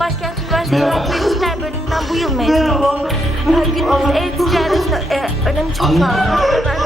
Başkent Üniversitesi bölümünden bu yıl mezunum. Ee, Günümüz e-ticaret e, önemi çok fazla. Ben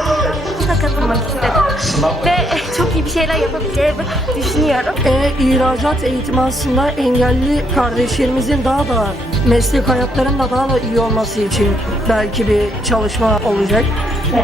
buna katılmak istedim. Ve çok iyi bir şeyler yapabileceğimi düşünüyorum. E-ihracat eğitimi aslında engelli kardeşlerimizin daha da meslek hayatlarında daha da iyi olması için belki bir çalışma olacak.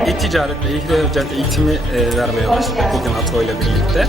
E-ticaret ve ihracat eğitimi e, vermeye başladık bugün Ato ile birlikte.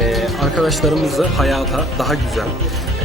E, arkadaşlarımızı hayata daha güzel,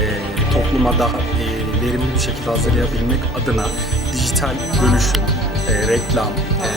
e, topluma daha e, verimli bir şekilde hazırlayabilmek adına dijital dönüşüm, e, reklam, e,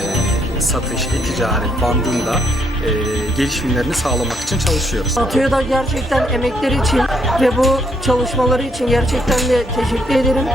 satış, e-ticaret bandında e, gelişimlerini sağlamak için çalışıyoruz. Atıya da gerçekten emekleri için ve bu çalışmaları için gerçekten de teşekkür ederim.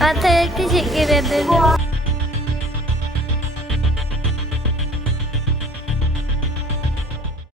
Ben teşekkür ederim.